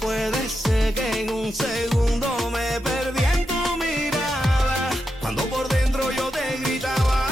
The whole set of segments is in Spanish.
Puede ser que en un segundo me perdí en tu mirada. Cuando por dentro yo te gritaba.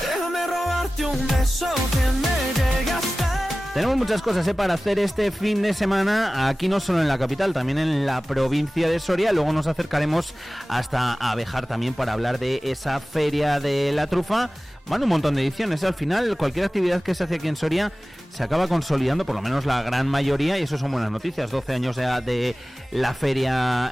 Déjame robarte un beso que me llegue hasta. Tenemos muchas cosas ¿eh? para hacer este fin de semana, aquí no solo en la capital, también en la provincia de Soria. Luego nos acercaremos hasta Abejar también para hablar de esa feria de la trufa. Van un montón de ediciones. ¿eh? Al final, cualquier actividad que se hace aquí en Soria se acaba consolidando, por lo menos la gran mayoría, y eso son buenas noticias. 12 años ya de la feria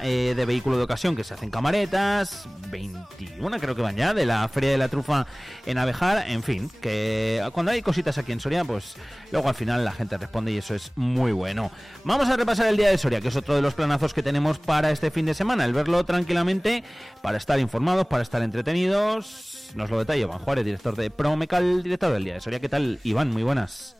eh, de vehículo de ocasión que se hacen camaretas, 21 creo que van ya, de la feria de la trufa en Abejar. En fin, que cuando hay cositas aquí en Soria, pues luego al final la gente responde y eso es muy bueno. Vamos a repasar el día de Soria, que es otro de los planazos que tenemos para este fin de semana. El verlo tranquilamente, para estar informados, para estar entretenidos. Nos lo detalla Iván Juárez, director de Promecal, director del día de Soria. ¿Qué tal, Iván? Muy buenas.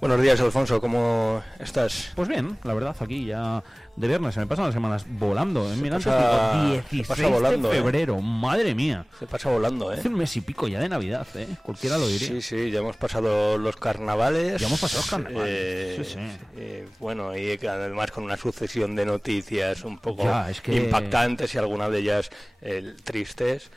Buenos días, Alfonso, ¿cómo estás? Pues bien, la verdad, aquí ya de viernes se me pasan las semanas volando. ¿eh? Mira, pasa- digo, se 16 pasa volando, de ¿eh? febrero, madre mía. Se pasa volando, ¿eh? Hace un mes y pico ya de Navidad, ¿eh? Cualquiera lo diría. Sí, sí, ya hemos pasado los carnavales. Ya hemos pasado los carnavales, Eh, sí, sí. eh, bueno, y además con una sucesión de noticias un poco Ya, es que- impactantes y algunas de ellas eh, tristes.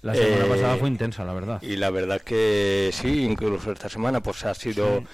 La semana Eh, pasada fue intensa, la verdad. Y la verdad que sí, incluso esta semana pues ha sido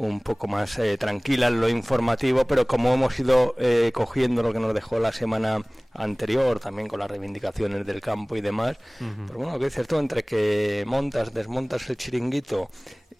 un poco más eh, tranquila en lo informativo, pero como hemos ido eh, cogiendo lo que nos dejó la semana anterior, también con las reivindicaciones del campo y demás, pues bueno, que dices tú, entre que montas, desmontas el chiringuito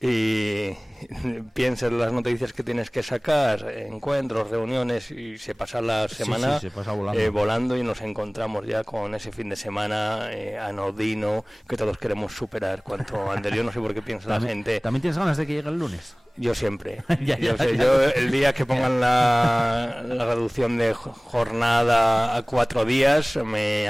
y piensas las noticias que tienes que sacar, encuentros, reuniones y se pasa la semana sí, se pasa volando. eh, volando y nos encontramos ya con ese fin de semana eh, anodino que todos queremos superar cuanto antes. Yo no sé por qué piensa la ¿También, gente. ¿También tienes ganas de que llegue el lunes? Yo siempre. Ya, yo, ya, sé, ya. yo el día que pongan la, la reducción de jo- jornada a cuatro días me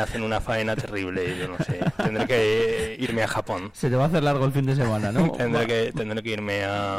hacen una faena terrible. Yo no sé. Tendré que irme a Japón. Se te va a hacer largo el fin de semana, ¿no? Tendré que, tendré que irme a,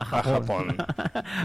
a Japón.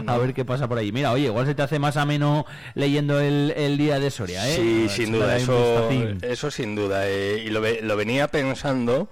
A ver qué pasa por ahí. Mira, oye, igual se te hace más ameno leyendo el, el día de Soria, ¿eh? Sí, sin duda, eso, eso sin duda. eh, y lo, lo venía pensando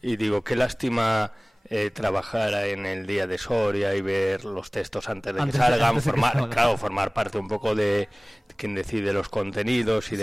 y digo, qué lástima eh, trabajar en el día de Soria y ver los textos antes de Antes que de- salgan, antes de que formar, claro, formar parte un poco de quien decide los contenidos y Sí.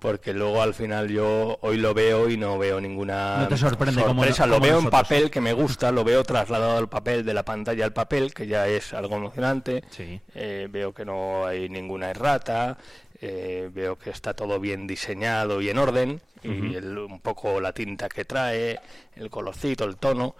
Porque luego al final yo hoy lo veo y no veo ninguna No te sorprende sorpresa. lo como veo en papel que me gusta, lo veo trasladado al papel, de la pantalla al papel, que ya es algo emocionante. Sí. Eh, veo que no hay ninguna errata, eh, veo que está todo bien diseñado y en orden, y el- un poco la tinta que trae, el colorcito, el tono,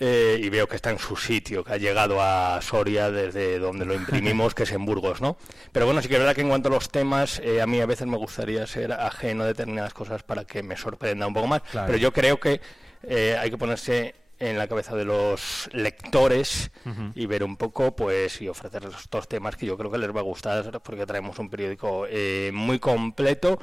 eh, y veo que está en su sitio, que ha llegado a Soria desde donde lo imprimimos, que es en Burgos, ¿no? Pero bueno, sí que es verdad que en cuanto a los temas, eh, a mí a veces me gustaría ser ajeno a determinadas cosas para que me sorprenda un poco más, Claro. pero yo creo que eh, hay que ponerse en la cabeza de los lectores y ver un poco, pues, y ofrecerles estos temas que yo creo que les va a gustar porque traemos un periódico eh, muy completo,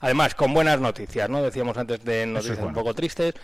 además con buenas noticias, ¿no? Decíamos antes de noticias un poco tristes,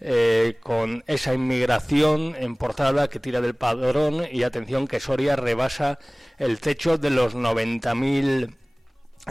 eh, con esa inmigración en portada que tira del padrón y atención que Soria rebasa el techo de los 90.000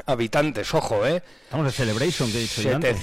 habitantes, ojo, ¿eh? Estamos de Celebration, que he dicho yo antes.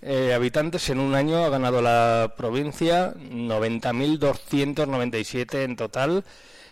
769 eh, habitantes en un año ha ganado la provincia, 90.297 en total.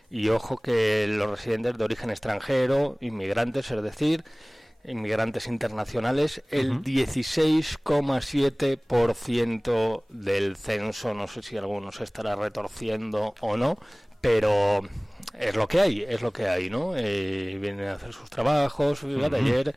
Y ojo que los residentes de origen extranjero, inmigrantes, es decir, inmigrantes internacionales, el 16,7% del censo, no sé si alguno se estará retorciendo o no, pero es lo que hay, es lo que hay, ¿no? Eh, vienen a hacer sus trabajos, fíjate, ayer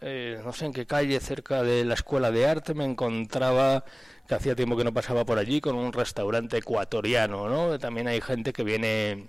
eh, no sé en qué calle cerca de la escuela de arte me encontraba que hacía tiempo que no pasaba por allí con un restaurante ecuatoriano, ¿no? También hay gente que viene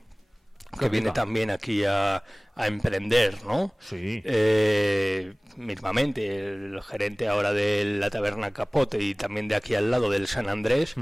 que Qué viene también aquí a, a emprender, ¿no? Sí. Eh, mismamente, el gerente ahora de la taberna Capote y también de aquí al lado del San Andrés,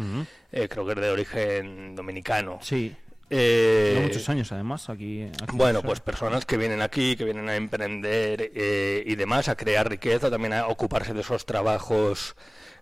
eh, creo que es de origen dominicano. Sí. Eh, muchos años además aquí. bueno, pues personas que vienen aquí, que vienen a emprender eh, y demás, a crear riqueza, también a ocuparse de esos trabajos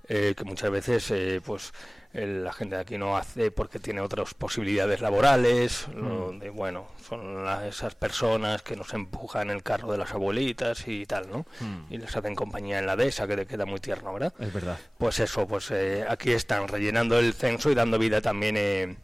que muchas veces pues la gente de aquí no hace porque tiene otras posibilidades laborales, mm. bueno, son esas personas que nos empujan el carro de las abuelitas y tal, ¿no? Mm. Y les hacen compañía en la dehesa, que te queda muy tierno, ¿verdad? Es verdad. Pues eso, pues eh, aquí están rellenando el censo y dando vida también eh,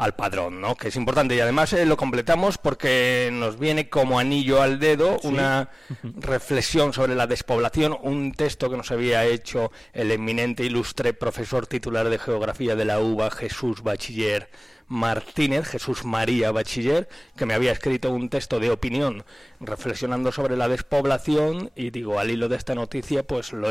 al padrón, ¿no? Que es importante y además eh, lo completamos porque nos viene como anillo al dedo una reflexión sobre la despoblación, un texto que nos había hecho el eminente ilustre profesor titular de geografía de la UBA, Jesús Bachiller Martínez, Jesús María Bachiller, que me había escrito un texto de opinión reflexionando sobre la despoblación y digo, al hilo de esta noticia, pues lo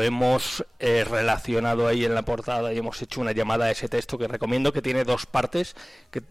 hemos eh, relacionado ahí en la portada y hemos hecho una llamada a ese texto que recomiendo, que tiene dos partes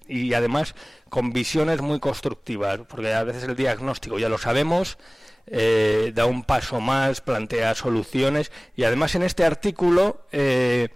y además con visiones muy constructivas, porque a veces el diagnóstico ya lo sabemos, eh, da un paso más, plantea soluciones y además en este artículo... Eh,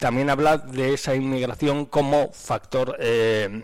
también habla de esa inmigración como factor eh,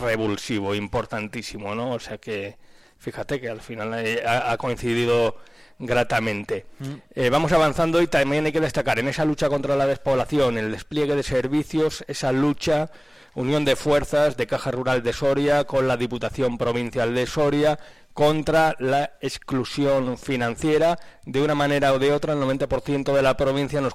revulsivo, importantísimo, ¿no? O sea que, fíjate que al final eh, ha, coincidido gratamente. Mm. Eh, vamos avanzando y también hay que destacar en esa lucha contra la despoblación, el despliegue de servicios, esa lucha, unión de fuerzas de Caja Rural de Soria con la Diputación Provincial de Soria contra la exclusión financiera. De una manera o de otra, el 90% de la provincia nos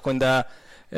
cuenta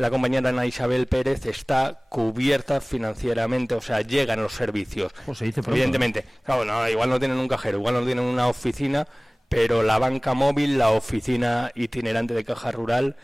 la compañera Ana Isabel Pérez está cubierta financieramente, o sea, llegan los servicios. Pues se dice Evidentemente, claro, no, igual no tienen un cajero, igual no tienen una oficina, pero la banca móvil, la oficina itinerante de caja rural,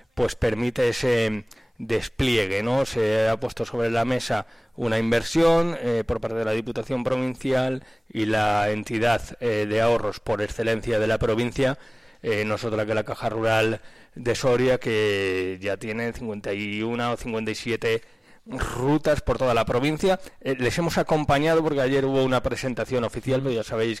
pues permite ese despliegue, ¿no? Se ha puesto sobre la mesa una inversión eh, por parte de la Diputación Provincial y la entidad eh, de ahorros por excelencia de la provincia, eh, nosotros que la Caja Rural de Soria que ya tiene 51 o 57 rutas por toda la provincia. Eh, les hemos acompañado porque ayer hubo una presentación oficial, pero ya sabéis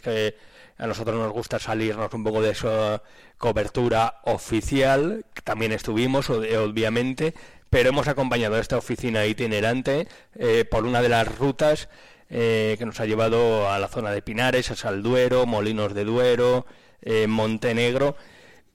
que a nosotros nos gusta salirnos un poco de esa cobertura oficial, también estuvimos, obviamente, pero hemos acompañado a esta oficina itinerante eh, por una de las rutas eh, que nos ha llevado a la zona de Pinares, a Salduero, Molinos de Duero, Montenegro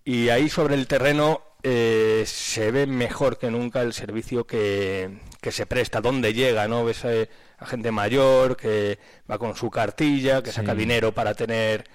y ahí sobre el terreno eh, se ve mejor que nunca el servicio que, se presta, dónde llega, ¿no? Ves a, gente mayor que va con su cartilla, que saca dinero para tener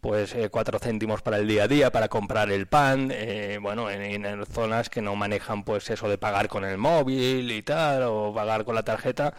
pues eh, cuatro céntimos para el día a día, para comprar el pan, eh, bueno, en, en, zonas que no manejan pues eso de pagar con el móvil y tal, o pagar con la tarjeta,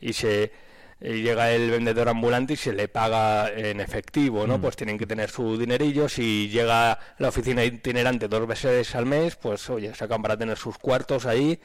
y se y llega el vendedor ambulante y se le paga en efectivo, ¿no? Mm. Pues tienen que tener su dinerillo. Si llega la oficina itinerante dos veces al mes, pues oye, sacan para tener sus cuartos ahí.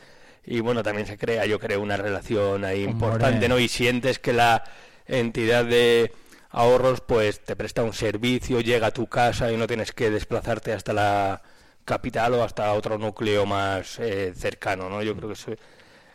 Y bueno, también se crea, yo creo, una relación ahí importante, ¿no? Y sientes que la entidad de ahorros, pues te presta un servicio, llega a tu casa y no tienes que desplazarte hasta la capital o hasta otro núcleo más eh, cercano, ¿no? Yo creo que eso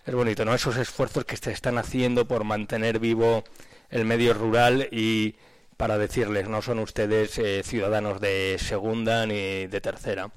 es bonito, ¿no? Esos esfuerzos que se están haciendo por mantener vivo el medio rural y para decirles, no son ustedes eh, ciudadanos de segunda ni de tercera.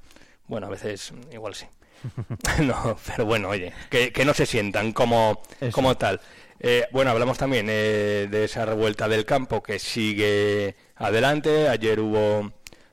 Bueno, a veces igual sí. no, pero bueno, oye, que, no se sientan como, como tal. Eh, bueno, hablamos también eh, de esa revuelta del campo que sigue adelante. Ayer hubo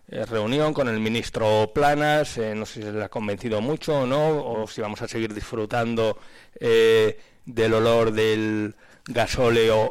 eh, reunión con el ministro Planas, eh, no sé si le ha convencido mucho o no, o si vamos a seguir disfrutando eh, del olor del gasóleo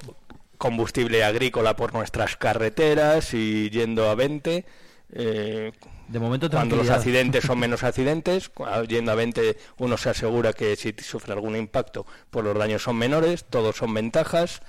combustible agrícola por nuestras carreteras y yendo a 20. de momento cuando los accidentes son menos accidentes, yendo a 20 uno se asegura que si sufre algún impacto, pues los daños son menores, todos son ventajas.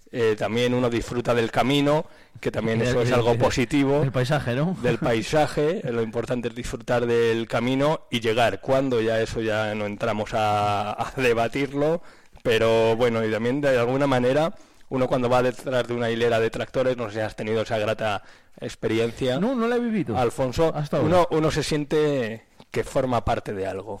Eh, también uno disfruta del camino, que también eso es algo positivo. Del paisaje, ¿no? Del paisaje, lo importante es disfrutar del camino y llegar. Cuando ya eso ya no entramos a, debatirlo, pero bueno, y también de alguna manera uno cuando va detrás de una hilera de tractores, no sé si has tenido esa grata experiencia. No, no la he vivido. Alfonso, uno, uno se siente que forma parte de algo.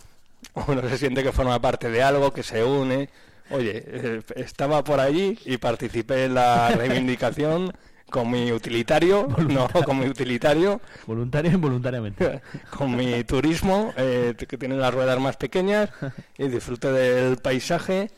Uno se siente que forma parte de algo, que se une, Oye, eh, estaba por allí y participé en la reivindicación con mi utilitario, no, con mi utilitario. Voluntario e involuntariamente. Con mi turismo, eh, que tiene las ruedas más pequeñas, y disfruté del paisaje.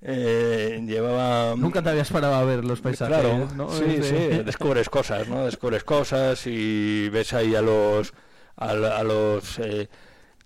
eh, llevaba... Nunca te habías parado a ver los paisajes, Claro, ¿no? sí, Ese- sí, descubres cosas, ¿no? Descubres cosas y ves ahí a los a, a los eh,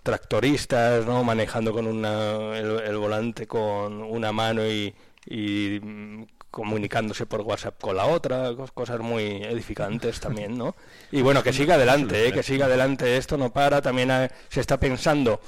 tractoristas, ¿no? Manejando con una, el, el volante con una mano y, y, mm, comunicándose por WhatsApp con la otra, cos- cosas muy edificantes también, ¿no? Y bueno, que siga adelante, ¿eh? que siga adelante, esto no para, también eh, se está pensando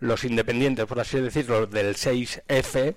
los independientes, por así decirlo, del 6F,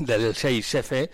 del 6F,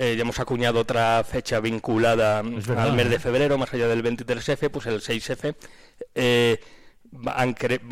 eh, ya hemos acuñado otra fecha vinculada verdad, al mes ¿eh? de febrero, más allá del 23F, pues el 6F. eh,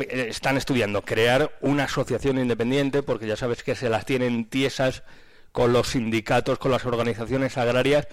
están estudiando crear una asociación independiente, porque ya sabes que se las tienen tiesas con los sindicatos, con las organizaciones agrarias,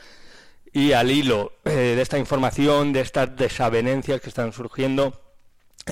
y al hilo eh, de esta información, de estas desavenencias que están surgiendo,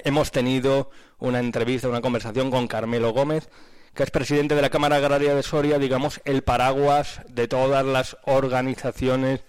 hemos tenido una entrevista, una conversación con Carmelo Gómez, que es presidente de la Cámara Agraria de Soria, digamos, el paraguas de todas las organizaciones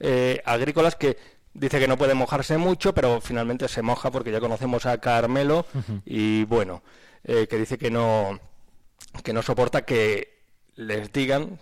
eh, agrícolas que dice que no puede mojarse mucho, pero finalmente se moja porque ya conocemos a Carmelo y bueno, eh, que dice que no que no soporta que les digan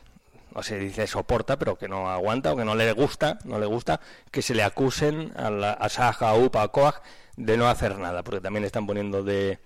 no se dice soporta, pero que no aguanta o que no le gusta, no le gusta que se le acusen a, la, a Saja, a UPA, a COAG de no hacer nada, porque también están poniendo de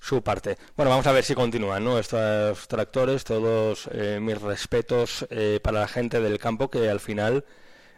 su parte. Bueno, vamos a ver si continúan ¿no? estos tractores, todos eh, mis respetos eh, para la gente del campo que al final,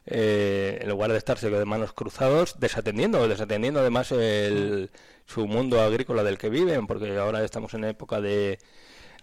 eh, en lugar de estarse de manos cruzados, desatendiendo, desatendiendo además el, su mundo agrícola del que viven, porque ahora estamos en época de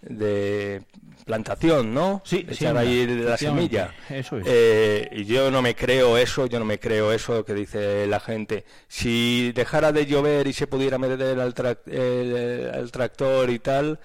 de plantación, ¿no? Sí, De sí, echar ahí la efectivamente, semilla. eso es. Eh, y yo no me creo eso, yo no me creo eso que dice la gente. Si dejara de llover y se pudiera meter al, trac- el- al tractor y tal,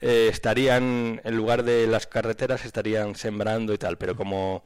eh, estarían, en lugar de las carreteras, estarían sembrando y tal. Pero como,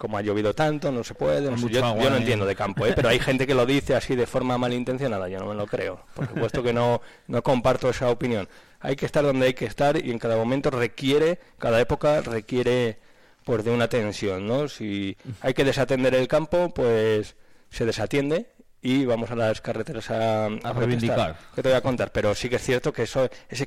como ha llovido tanto, no se puede. no sé, yo, agua, yo no ¿eh? entiendo de campo, ¿eh? pero hay gente que lo dice así de forma malintencionada. Yo no me lo creo. Por supuesto que no, no comparto esa opinión. Hay que estar donde hay que estar y en cada momento requiere, cada época requiere pues de una tensión, ¿no? Si hay que desatender el campo, pues se desatiende y vamos a las carreteras a, protestar. reivindicar. ¿Qué te voy a contar? Pero sí que es cierto que eso, ese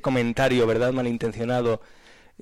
comentario, ¿verdad? Malintencionado,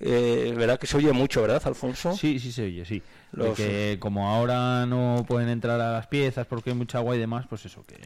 eh, ¿verdad? Que se oye mucho, ¿verdad, Alfonso? Sí, sí se oye, sí. Los- que como ahora no pueden entrar a las piezas porque hay mucha agua y demás, pues eso que...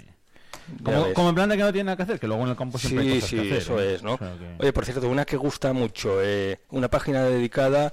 Como, como en plan de que no tiene nada que hacer, que luego en el campo siempre hay Sí, cosas sí, que hacer. eso ¿eh? es, ¿no? O sea que- Oye, por cierto, una que gusta mucho, eh, una página dedicada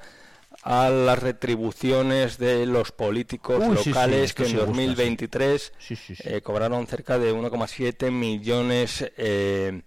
a las retribuciones de los políticos Uy, sí, sí, locales que en gusta, sí. 2023 Sí, sí, sí. eh, cobraron cerca de 1,7 millones eh,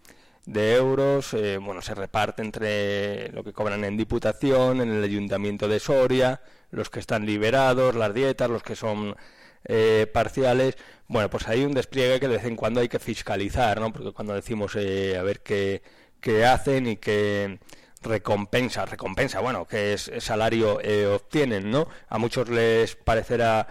de euros. eh, bueno, se reparte entre lo que cobran en Diputación, en el Ayuntamiento de Soria, los que están liberados, las dietas, los que son eh, parciales. Bueno, pues hay un despliegue que de vez en cuando hay que fiscalizar, ¿no? Porque cuando decimos eh, a ver qué, qué hacen y qué recompensa, recompensa, bueno, qué es, salario eh, obtienen, ¿no? A muchos les parecerá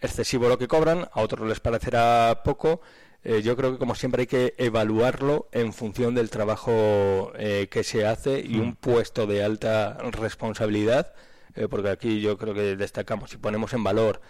excesivo lo que cobran, a otros les parecerá poco. Eh, yo creo que como siempre hay que evaluarlo en función del trabajo eh, que se hace y un puesto de alta responsabilidad, eh, porque aquí yo creo que destacamos y ponemos en valor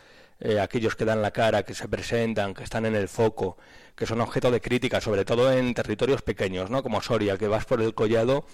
eh, aquellos que dan la cara, que se presentan, que están en el foco, que son objeto de crítica, sobre todo en territorios pequeños, ¿no? Como Soria, que vas por el collado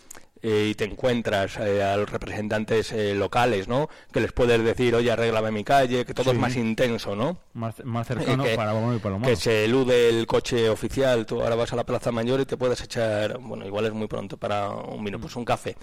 eh, y te encuentras eh, a los representantes eh, locales, ¿no? Que les puedes decir, oye, arréglame mi calle, que todo Sí. es más intenso, ¿no? Más, más cercano que- para bueno y para lo que malo. se elude el coche oficial, tú ahora vas a la Plaza Mayor y te puedes echar, bueno, igual es muy pronto para un vino, pues un café,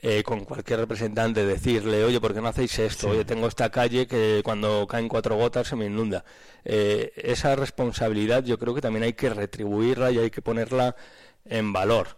eh, con cualquier representante, decirle, oye, ¿por qué no hacéis esto? Oye, tengo esta calle que cuando caen cuatro gotas se me inunda. Eh, esa responsabilidad yo creo que también hay que retribuirla y hay que ponerla en valor.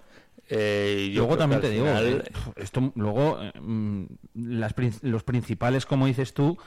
Eh, yo luego también te digo, final- eh, esto luego eh, mm, las los principales, como dices tú,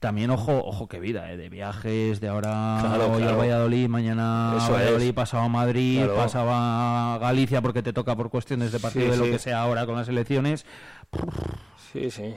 también ojo, ojo que vida, eh, de viajes, de ahora Claro, hoy claro. al Valladolid, mañana Eso a Valladolid, es. pasado a Madrid, Claro. pasaba a Galicia porque te toca por cuestiones de partido Sí, de lo sí. que sea ahora con las elecciones. Sí, sí.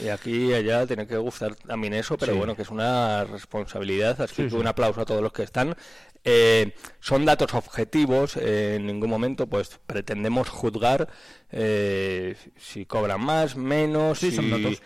Y aquí y allá tiene que gustar también eso, pero Sí. bueno, que es una responsabilidad. Así Sí, que sí. un aplauso a todos los que están. Eh, son datos objetivos, eh, en ningún momento pues pretendemos juzgar eh, si cobran más, menos, si son datos.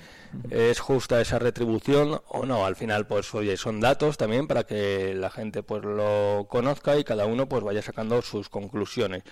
es justa esa retribución o no. Al final, pues oye, son datos también para que la gente pues lo conozca y cada uno pues vaya sacando sus conclusiones.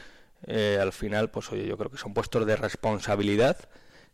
Eh, al final, pues oye, yo creo que son puestos de responsabilidad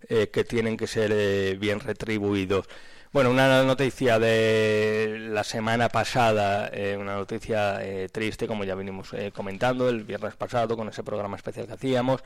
que tienen que ser bien retribuidos. Bueno, una noticia de la semana pasada, una noticia triste, como ya venimos comentando el viernes pasado con ese programa especial que hacíamos,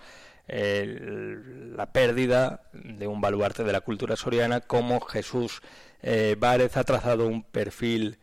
la pérdida de un baluarte de la cultura soriana como Jesús eh, Várez ha trazado un perfil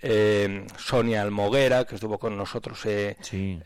eh, Sonia Almoguera, que estuvo con nosotros eh,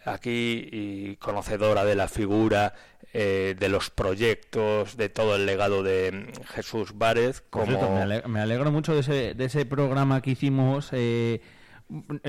aquí y conocedora de la figura, eh, de los proyectos, de todo el legado de mm, Jesús Várez. Como... me, alegro, mucho de ese, de ese programa que hicimos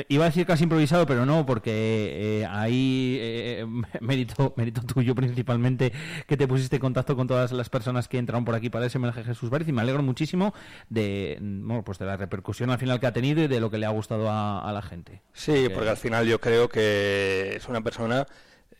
Iba a decir casi improvisado, pero no, porque eh, ahí eh, mérito, mérito tuyo principalmente que te pusiste en contacto con todas las personas que entraron por aquí para ese homenaje a Jesús Várez y me alegro muchísimo de, bueno, pues de la repercusión al final que ha tenido y de lo que le ha gustado a, la gente. Sí, porque al final yo creo que es una persona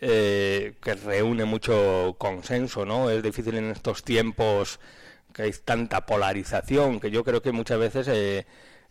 eh, que reúne mucho consenso, ¿no? Es difícil en estos tiempos que hay tanta polarización que yo creo que muchas veces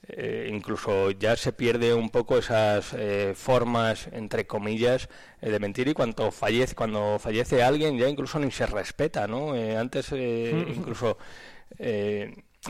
eh, incluso ya se pierde un poco esas eh, formas entre comillas eh, de mentir y cuando fallece cuando fallece alguien ya incluso ni se respeta no antes incluso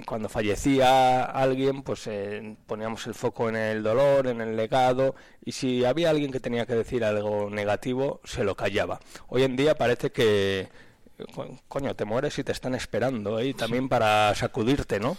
cuando fallecía alguien pues poníamos el foco en el dolor en el legado y si había alguien que tenía que decir algo negativo se lo callaba. Hoy en día parece que coño, te mueres y te están esperando ahí también para sacudirte, ¿no?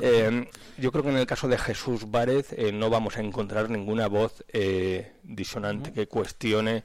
Eh, yo creo que en el caso de Jesús Várez eh, no vamos a encontrar ninguna voz eh, disonante que cuestione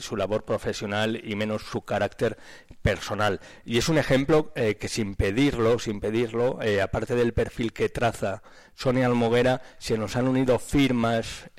su labor profesional y menos su carácter personal. Y es un ejemplo que sin pedirlo, sin pedirlo, aparte del perfil que traza Sonia Almoguera, se nos han unido firmas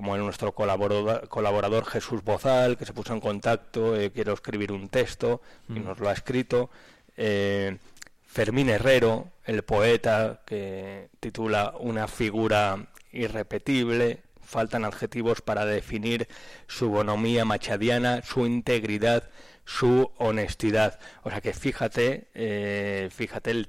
como en nuestro colaborador, Jesús Bozal, que se puso en contacto, eh, quiero escribir un texto, y mm. nos lo ha escrito. Eh, Fermín Herrero, el poeta, que titula Una figura irrepetible. Faltan adjetivos para definir su bonomía machadiana, su integridad, su honestidad. O sea que fíjate, eh, fíjate el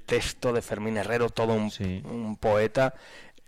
texto de Fermín Herrero, todo un poeta,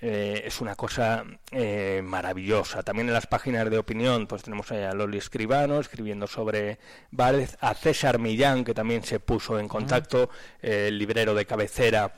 eh, es una cosa eh, maravillosa. También en las páginas de opinión, pues tenemos a Loli Escribano escribiendo sobre Várez, a César Millán, que también se puso en contacto, eh, el librero de cabecera,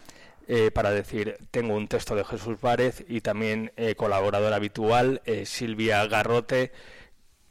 para decir, tengo un texto de Jesús Várez, y también colaborador habitual, Silvia Garrote,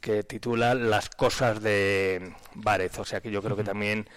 que titula Las cosas de Várez. O sea que yo creo que también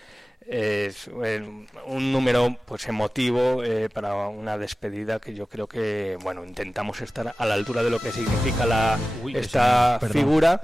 es un número pues emotivo eh, para una despedida que yo creo que bueno intentamos estar a la altura de lo que significa la esta figura.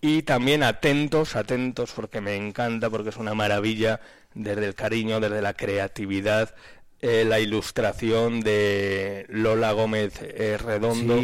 Y también atentos atentos porque me encanta porque es una maravilla desde el cariño desde la creatividad eh, la ilustración de Lola Gómez eh, Redondo,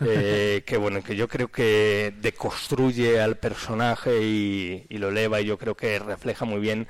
que bueno, que yo creo que deconstruye al personaje y, y, lo eleva y yo creo que refleja muy bien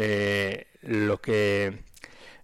eh, lo que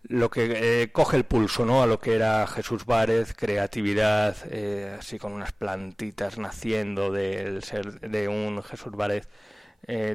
lo que eh, coge el pulso ¿no? a lo que era Jesús Várez, creatividad, eh, así con unas plantitas naciendo del ser de un Jesús Várez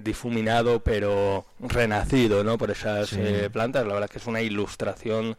difuminado pero renacido ¿no? por esas plantas. La verdad que es una ilustración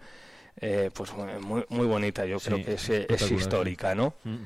pues muy, muy bonita, yo creo que es, histórica, ¿no? Mm.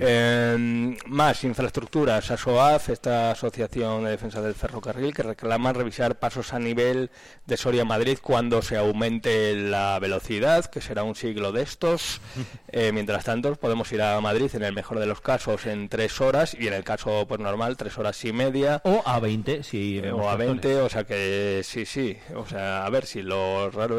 Em, más infraestructuras. ASOAF, esta Asociación de Defensa del Ferrocarril, que reclama revisar pasos a nivel de Soria Madrid cuando se aumente la velocidad, que será un siglo de estos. Eh, mientras tanto, podemos ir a Madrid en el mejor de los casos en tres horas y en el caso pues normal tres horas y media. O a 20, si eh, O a 20, o sea que sí, sí. O sea, a ver si lo raro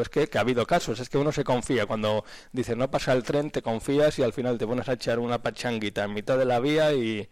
es que, que ha habido casos. Es que uno se confía cuando dice no pasa el tren, te confías y al final te pones a echar una changuita en mitad de la vía y,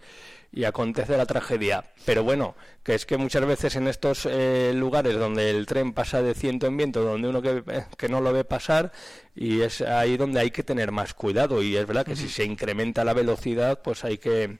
acontece la tragedia. Pero bueno, que es que muchas veces en estos eh, lugares donde el tren pasa de ciento en viento, donde uno que, que, no lo ve pasar, y es ahí donde hay que tener más cuidado. Y es verdad que si se incrementa la velocidad, pues hay que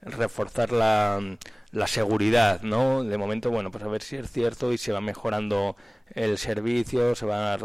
reforzar la, la seguridad, ¿no? De momento, bueno, pues a ver si es cierto y se va mejorando el servicio, se va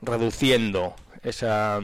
reduciendo esa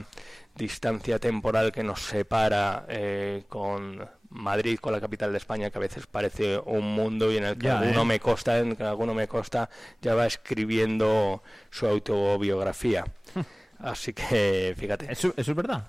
distancia temporal que nos separa eh, con Madrid, con la capital de España, que a veces parece un mundo y en el que alguno ¿eh? me costa, en que alguno me costa, ya va escribiendo su autobiografía. Así que, fíjate. ¿Eso, es verdad?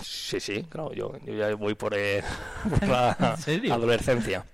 Sí, sí, claro, yo, yo ya voy por, eh, por la adolescencia.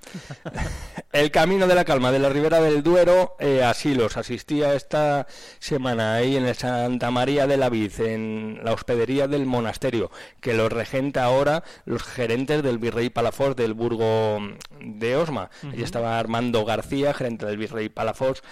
El camino de la calma de la Ribera del Duero, eh, asilos. Asistía esta semana ahí en el Santa María de la Vid, en la hospedería del monasterio, que lo regenta ahora los gerentes del Virrey Palafox del Burgo de Osma. Allí estaba Armando García, gerente del Virrey Palafox,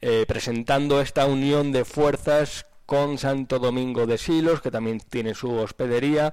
eh, presentando esta unión de fuerzas con Santo Domingo de Silos, que también tiene su hospedería.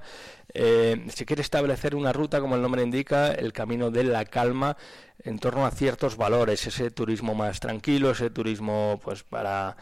Eh, se quiere establecer una ruta, como el nombre indica, el camino de la calma, en torno a ciertos valores, ese turismo más tranquilo, ese turismo pues para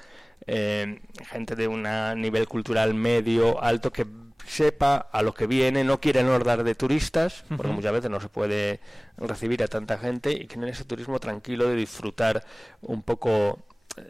eh, gente de un nivel cultural medio, alto, que sepa a lo que viene, no quieren ordar de turistas, porque muchas veces no se puede recibir a tanta gente, y quieren ese turismo tranquilo de disfrutar un poco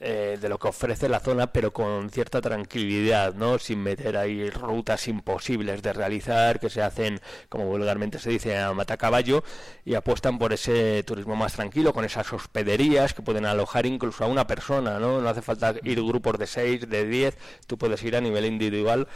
eh, de lo que ofrece la zona, pero con cierta tranquilidad, ¿no? Sin meter ahí rutas imposibles de realizar, que se hacen, como vulgarmente se dice, a matacaballo, y apuestan por ese turismo más tranquilo, con esas hospederías que pueden alojar incluso a una persona, ¿no? No hace falta ir grupos de seis, de diez, tú puedes ir a nivel individual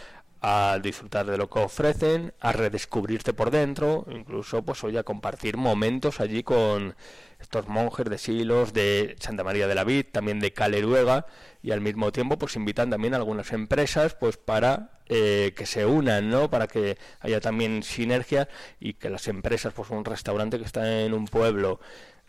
a disfrutar de lo que ofrecen, a redescubrirte por dentro, incluso pues hoy a compartir momentos allí con estos monjes de Silos, de Santa María de la Vid, también de Caleruega, y al mismo tiempo pues invitan también a algunas empresas pues para eh, que se unan, ¿no? Para que haya también sinergia y que las empresas, pues un restaurante que está en un pueblo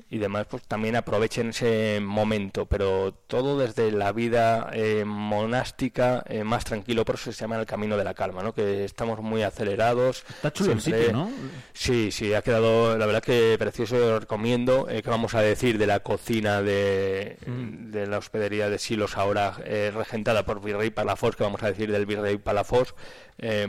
y demás, pues también aprovechen ese momento, pero todo desde la vida eh, monástica eh, más tranquilo, por eso se llama el camino de la calma, ¿no? Que estamos muy acelerados. Está chulo el sitio, ¿no? Sí, sí, ha quedado, la verdad que precioso, lo recomiendo. Eh, ¿Qué vamos a decir de la cocina de, Mm. de la hospedería de Silos ahora eh, regentada por Virrey Palafox? ¿Qué vamos a decir del Virrey Palafox? Eh,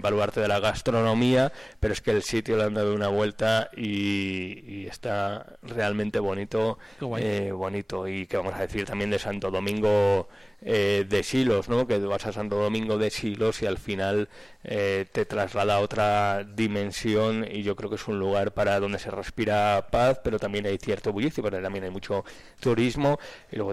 baluarte de la gastronomía, pero es que el sitio le han dado una vuelta y, y está realmente bonito, eh, bonito. Y qué vamos a decir también de Santo Domingo eh, de Silos, ¿no? Que vas a Santo Domingo de Silos y al final eh, te traslada a otra dimensión y yo creo que es un lugar para donde se respira paz, pero también hay cierto bullicio, pero también hay mucho turismo y luego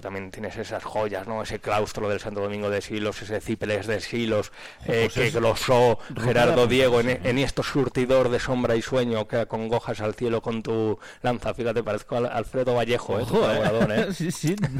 también tienes esas joyas, ¿no? Ese claustro del Santo Domingo de Silos, ese Cipeles de Silos eh, Pues que glosó Gerardo Diego en, apuntación, en estos surtidor de sombra y sueño que acongojas al cielo con tu lanza. Fíjate, parezco al- Alfredo Vallejo, ¿eh? Ojo, ¿eh? sí, sí.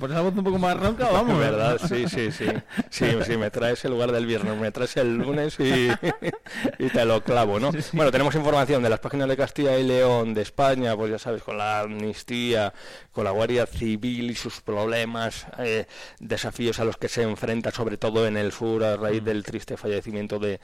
Por esa voz un poco más ronca, vamos. ¿Verdad? Sí, sí, sí. Sí, sí, me traes el lugar del viernes, me traes el lunes y, y te lo clavo, ¿no? Bueno, tenemos información de las páginas de Castilla y León, de España, pues ya sabes, con la amnistía, con la Guardia Civil y sus problemas, eh, desafíos a los que se enfrenta, sobre todo en el sur, a raíz del triste fallecimiento de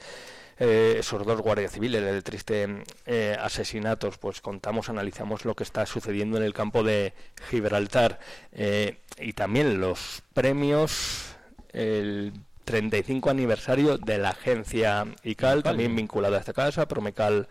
eh, esos dos guardias civiles, el triste eh, asesinatos, pues contamos, analizamos lo que está sucediendo en el campo de Gibraltar eh, y también los premios, el 35 aniversario de la agencia ICAL, también vinculada a esta casa, Promecal.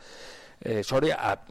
eh, Soria, a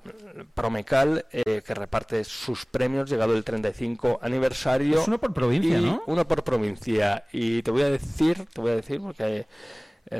Promecal, eh, que reparte sus premios, llegado el 35 aniversario. Es uno por provincia, y ¿no? Uno por provincia. Y te voy a decir, te voy a decir, porque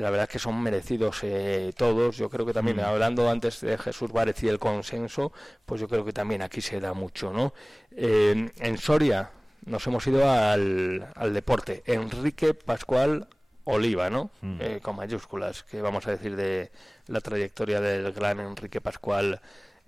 la verdad es que son merecidos eh, todos. Yo creo que también, Mm. hablando antes de Jesús Várez y el consenso, pues yo creo que también aquí se da mucho, ¿no? Eh, en Soria nos hemos ido al, al deporte. Enrique Pascual Oliva, ¿no? Mm. Eh, con mayúsculas, que vamos a decir de la trayectoria del gran Enrique Pascual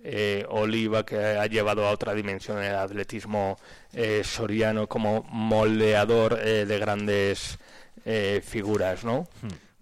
eh, Oliva, que ha llevado a otra dimensión el atletismo eh, soriano como moldeador eh, de grandes eh, figuras, ¿no?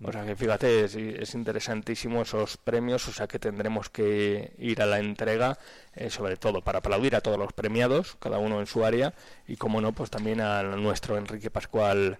O sea que fíjate, es, es interesantísimo esos premios, o sea que tendremos que ir a la entrega, eh, sobre todo para aplaudir a todos los premiados, cada uno en su área, y como no, pues también a nuestro Enrique Pascual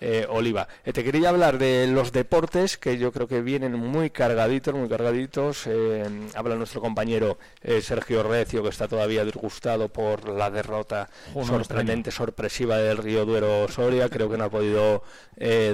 eh, Oliva. Eh, te quería hablar de los deportes, que yo creo que vienen muy cargaditos, muy cargaditos. Eh, habla nuestro compañero eh, Sergio Recio, que está todavía disgustado por la derrota no sorprendente, sorpresiva del Río Duero Soria. Creo que no ha podido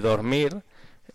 dormir.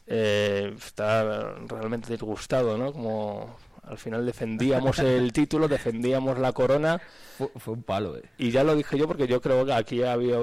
Eh, está realmente disgustado, ¿no? Como al final defendíamos el título, defendíamos la corona. Fue, fue un palo, eh. Y ya lo dije yo porque yo creo que aquí había,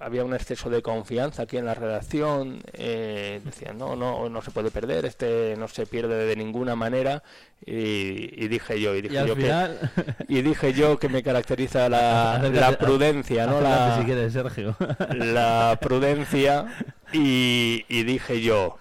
había un exceso de confianza aquí en la redacción. Eh, decían, no, no, no se puede perder, este no se pierde de ninguna manera. Y, y dije yo, y dije Y yo final... que y dije yo que me caracteriza la, prudencia, ¿no? La, si quieres, Sergio. la prudencia y, y dije yo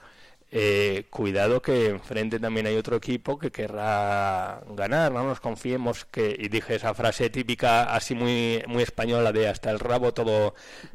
eh, cuidado que enfrente también hay otro equipo que querrá ganar, no nos confiemos que, y dije esa frase típica así muy, muy española de hasta el rabo todo,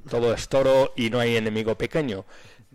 todo es toro y no hay enemigo pequeño.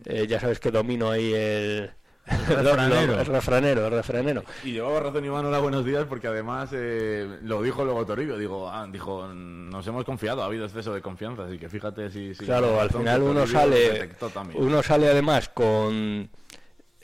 Eh, ya sabes que domino ahí el, refranero. el refranero, el refranero. Y llevaba razón Iván, hola, buenos días, porque además eh, lo dijo luego Toribio, digo, ah, dijo, nos hemos confiado, ha habido exceso de confianza, así que fíjate si... si Claro, al final uno sale, uno sale además con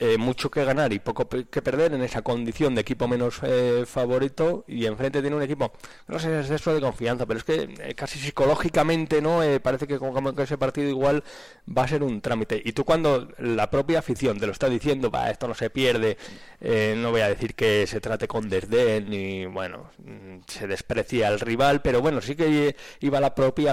eh, mucho que ganar y poco que perder en esa condición de equipo menos eh, favorito y enfrente tiene un equipo, no sé, es eso de confianza, pero es que eh, casi psicológicamente no Eh, parece que como que ese partido igual va a ser un trámite. Y tú cuando la propia afición te lo está diciendo, va, esto no se pierde, eh, no voy a decir que se trate con desdén ni, bueno, mm, se desprecia al rival, pero bueno, sí que iba la propia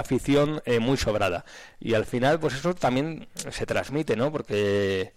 afición muy sobrada. Y al final, pues eso también se transmite, ¿no? Porque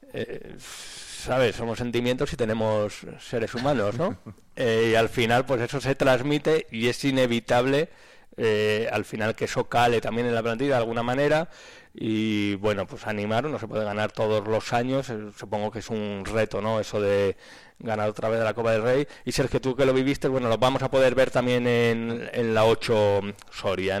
eh, sabes, somos sentimientos y tenemos seres humanos, ¿no? Eh, y al final, pues eso se transmite y es inevitable eh, al final que eso cale también en la plantilla de alguna manera y bueno, pues animar, no se puede ganar todos los años, eh, supongo que es un reto, ¿no? Eso de ganar otra vez la Copa del Rey y Sergio, tú que lo viviste, bueno, lo vamos a poder ver también en, en la 8 Soria,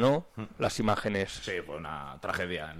¿no? Las imágenes. Sí, fue una tragedia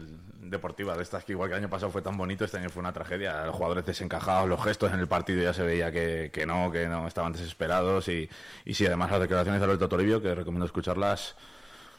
deportiva de estas que igual que el año pasado fue tan bonito, este año fue una tragedia. Los jugadores desencajados, los gestos en el partido ya se veía que, que no, que no, estaban desesperados y, y sí, además las declaraciones de Alberto Toribio, que recomiendo escucharlas,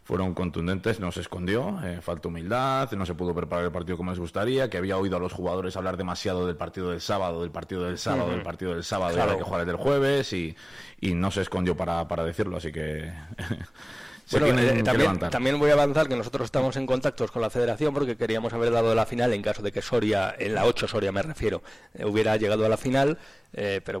fueron contundentes, no se escondió, eh, falta humildad, no se pudo preparar el partido como les gustaría, que había oído a los jugadores hablar demasiado del partido del sábado, del partido del sábado, del partido del sábado, y ahora que jugar el del jueves y, y no se escondió para, para decirlo, así que se Bueno, eh, también, también voy a avanzar que nosotros estamos en contactos con la federación porque queríamos haber dado la final en caso de que Soria, en la 8 Soria me refiero, eh, hubiera llegado a la final, eh, pero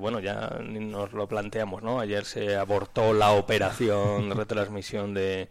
bueno, ya nos lo planteamos, ¿no? Ayer se abortó la operación de retransmisión de,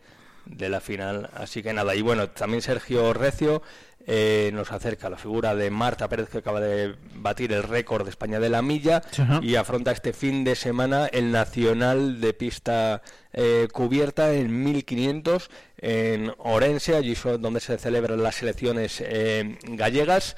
de la final, así que nada, y bueno, también Sergio Recio eh, nos acerca la figura de Marta Pérez que acaba de batir el récord de España de la milla y afronta este fin de semana el Nacional de pista eh, cubierta en 1500 en Orense, allí es donde se celebran las selecciones eh, gallegas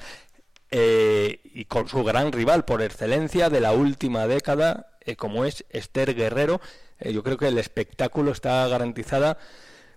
eh, y con su gran rival por excelencia de la última década, eh, como es Esther Guerrero. Yo creo que el espectáculo está garantizada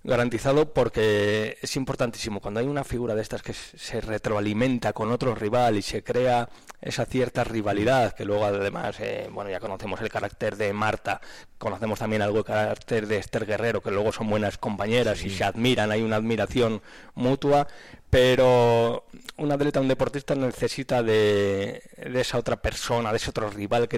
garantizado porque es importantísimo. Cuando hay una figura de estas que se retroalimenta con otro rival y se crea esa cierta rivalidad que luego además eh, bueno ya conocemos el carácter de Marta conocemos también algo del carácter de Esther Guerrero que luego son buenas compañeras y se admiran hay una admiración mutua pero un atleta, un deportista necesita de, de esa otra persona, de ese otro rival que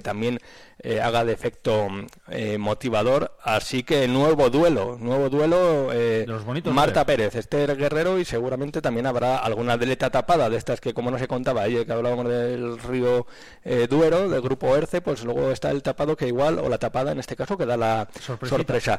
también eh, haga de efecto eh, motivador. Así que nuevo duelo, nuevo duelo. eh, los bonitos, Marta ¿no? Pérez, Esther Guerrero y seguramente también habrá alguna atleta tapada de estas que como no se contaba ayer que hablábamos del río eh, Duero, del grupo ERCE, pues luego está el tapado que igual, o la tapada en este caso, que da la sorpresa.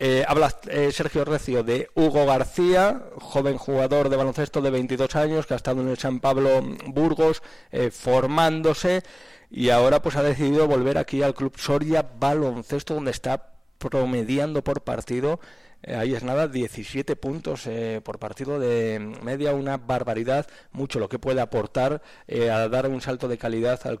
Eh, habla eh, Sergio Recio de Hugo García, joven jugador de baloncesto de 22 años que ha estado en el San Pablo Burgos eh, formándose y ahora pues ha decidido volver aquí al Club Soria Baloncesto donde está promediando por partido. eh, ahí es nada, 17 puntos eh, por partido de media, una barbaridad, mucho lo que puede aportar eh, a dar un salto de calidad al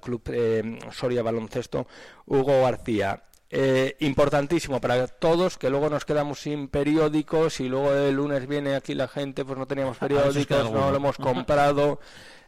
club eh, Soria Baloncesto Hugo García. Eh, importantísimo para todos que luego nos quedamos sin periódicos y luego el lunes viene aquí la gente pues no teníamos periódicos no lo hemos comprado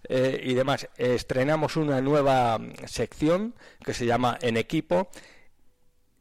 eh, y demás. Estrenamos una nueva sección que se llama en equipo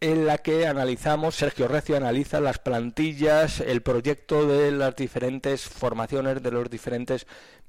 en la que analizamos, Sergio Recio analiza las plantillas, el proyecto de las diferentes formaciones, de los diferentes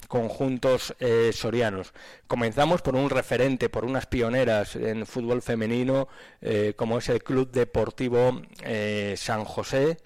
conjuntos eh, sorianos. Comenzamos por un referente, por unas pioneras en fútbol femenino, eh, como es el Club Deportivo eh, San José.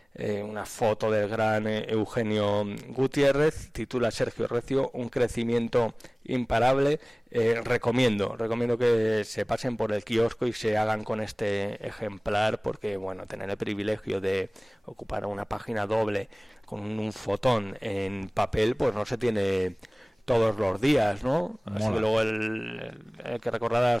Eh, una foto del gran eh, Eugenio Gutiérrez, titula Sergio Recio, un crecimiento imparable. Eh, recomiendo, recomiendo que se pasen por el kiosco y se hagan con este ejemplar, porque bueno, tener el privilegio de ocupar una página doble con un fotón en papel, pues no se tiene todos los días, ¿no? Así que luego el, el que recordar a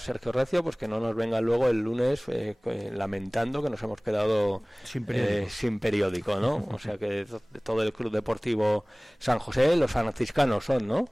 Sergio Recio, pues que no nos venga luego el lunes eh, eh, lamentando que nos hemos quedado Sin eh, periódico. sin periódico, ¿no? O sea que todo el Club Deportivo San José, los franciscanos son, ¿no?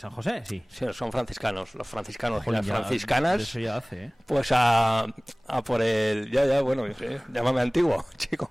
San José, sí. Sí, son franciscanos, los franciscanos y las ya- franciscanas. Eso ya hace, ¿eh? Pues a, a por el. Ya, ya, bueno, llámame antiguo, chico.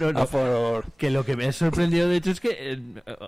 no, no. A por. Que lo que me ha sorprendido, de hecho, es que, eh,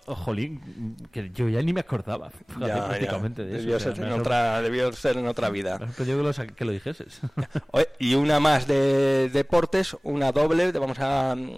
jolín, que yo ya ni me acordaba ya. prácticamente de eso. Debió, o sea, ser en otra, debió ser en otra vida. me ha sorprendido que lo, que lo dijeses. Oye, Y una más de deportes, una doble. Vamos a mm,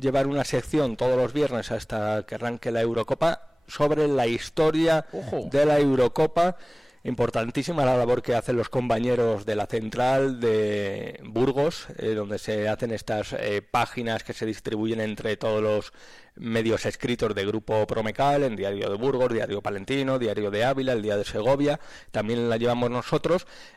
llevar una sección todos los viernes hasta que arranque la Eurocopa sobre la historia Ojo. de la Eurocopa. Importantísima la labor que hacen los compañeros de la central de Burgos, eh, donde se hacen estas eh, páginas que se distribuyen entre todos los medios escritos de Grupo Promecal, en Diario de Burgos, Diario Palentino, Diario de Ávila, el Día de Segovia, también la llevamos nosotros.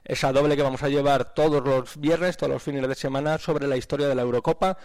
Esa doble que vamos a llevar todos los viernes, todos los fines de semana, sobre la historia de la Eurocopa.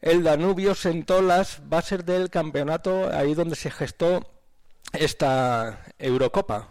El Danubio sentó las bases del campeonato, ahí donde se gestó esta Eurocopa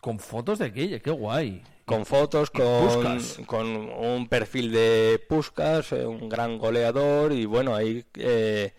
Con fotos de aquella, qué guay. con fotos, con, con un perfil de Puskas, un gran goleador y bueno, ahí eh,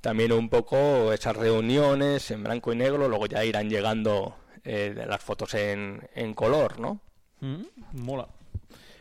también un poco esas reuniones en blanco y negro, luego ya irán llegando eh, las fotos en, en color, ¿no? Mm, mola.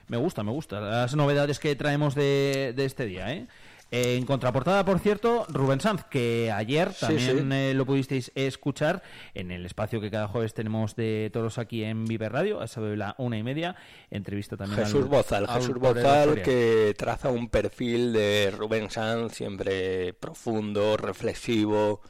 Me gusta, me gusta. Las novedades que traemos de, de este día, ¿eh? En contraportada, por cierto, Rubén Sanz, que ayer también sí. eh, lo pudisteis escuchar en el espacio que cada jueves tenemos de toros aquí en Vive Radio, a de la una y media. Entrevista también Jesús al- Bozal, al Jesús Bozal que traza un perfil de Rubén Sanz siempre profundo, reflexivo,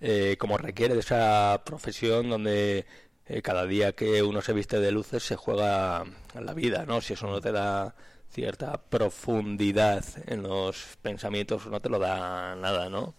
eh, como requiere de esa profesión donde eh, cada día que uno se viste de luces se juega la vida, ¿no? Si eso no te da cierta profundidad en los pensamientos, no te lo da nada, ¿no?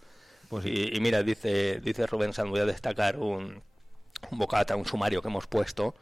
Pues y, y mira, dice, dice Rubén Sanz, voy a destacar un, un bocata, un sumario que hemos puesto.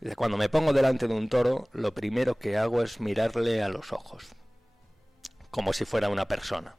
Dice, cuando me pongo delante de un toro, lo primero que hago es mirarle a los ojos, como si fuera una persona,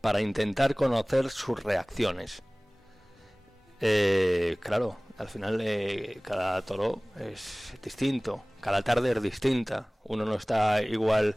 para intentar conocer sus reacciones. Eh, claro, al final eh, cada toro es distinto, cada tarde es distinta, uno no está igual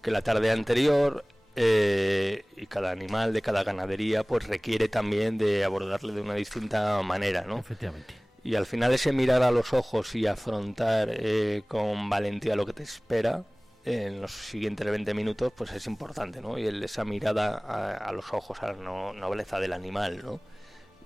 que la tarde anterior eh, y cada animal de cada ganadería pues requiere también de abordarle de una distinta manera, ¿no? Efectivamente. Y al final ese mirar a los ojos y afrontar eh, con valentía lo que te espera en los siguientes 20 minutos, pues es importante, ¿no? Y el- esa mirada a, a los ojos, a la no- nobleza del animal, ¿no?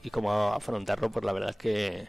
Y cómo afrontarlo, pues la verdad es que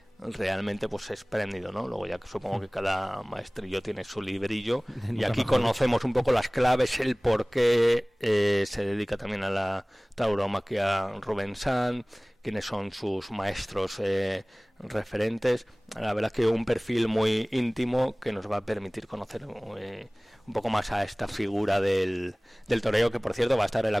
realmente pues es espléndido, ¿no? Luego ya que supongo que cada maestrillo tiene su librillo y aquí conocemos un poco las claves, el por qué eh, se dedica también a la tauromaquia Rubén San, quiénes son sus maestros eh, referentes. La verdad que un perfil muy íntimo que nos va a permitir conocer eh, un poco más a esta figura del, del toreo, que por cierto va a estar en la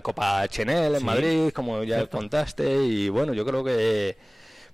Copa Chenel en Sí, Madrid, como ya cierto. contaste, y bueno, yo creo que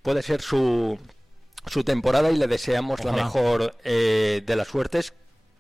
puede ser su, su temporada y le deseamos la mejor eh, de las suertes,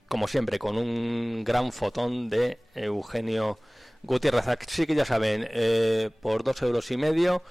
como siempre, con un gran fotón de Eugenio Gutiérrez. Así que ya saben, eh, por dos euros y medio,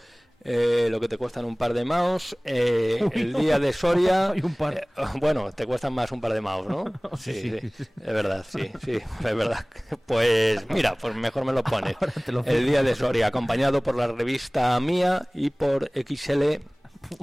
eh, lo que te cuestan un par de mouse, eh, Uy, el día de Soria, Hay un par. eh, bueno, te cuestan más un par de mouse, ¿no? Sí, sí. es verdad, sí, sí, es verdad. Pues mira, pues mejor me lo pones. Lo El día de Soria, acompañado por la revista Mía y por XL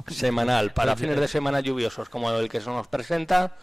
semanal, para Pues, fines eh, de semana lluviosos como el que se nos presenta,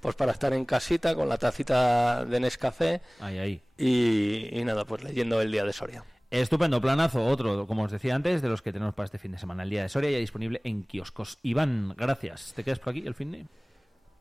pues para estar en casita con la tacita de Nescafé Ahí, ahí. y, y nada, pues leyendo el día de Soria. Estupendo, planazo, otro, como os decía antes, de los que tenemos para este fin de semana. El día de Soria ya disponible en kioscos. Iván, gracias. ¿Te quedas por aquí el fin de?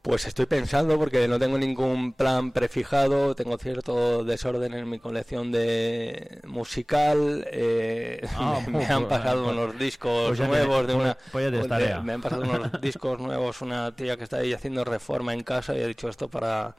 Pues estoy pensando porque no tengo ningún plan prefijado, tengo cierto desorden en mi colección de musical, eh, Ah, me, me pues, han pasado pues, unos discos pues nuevos de una pues- de- me han pasado unos discos nuevos una tía que está ahí haciendo reforma en casa y ha dicho esto para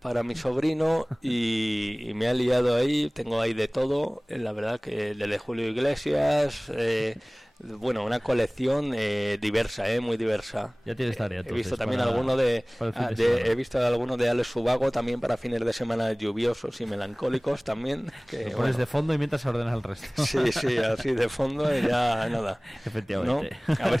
para mi sobrino y, y me ha liado ahí, tengo ahí de todo, eh, la verdad que desde Julio Iglesias, eh, bueno, una colección eh, diversa, eh, muy diversa. Ya tienes tarea, He entonces, visto también para- alguno de, ah, de de- semana. he visto alguno de Alex Subago también para fines de semana lluviosos y melancólicos también. Que, Lo pones bueno, de fondo y mientras ordenas el resto. Sí, sí, así de fondo y ya nada. Efectivamente. ¿no? A ver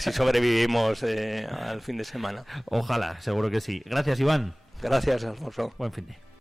si sobrevivimos eh, al fin de semana. Ojalá, seguro que sí. Gracias, Iván. Gracias, Alfonso. Buen fin de.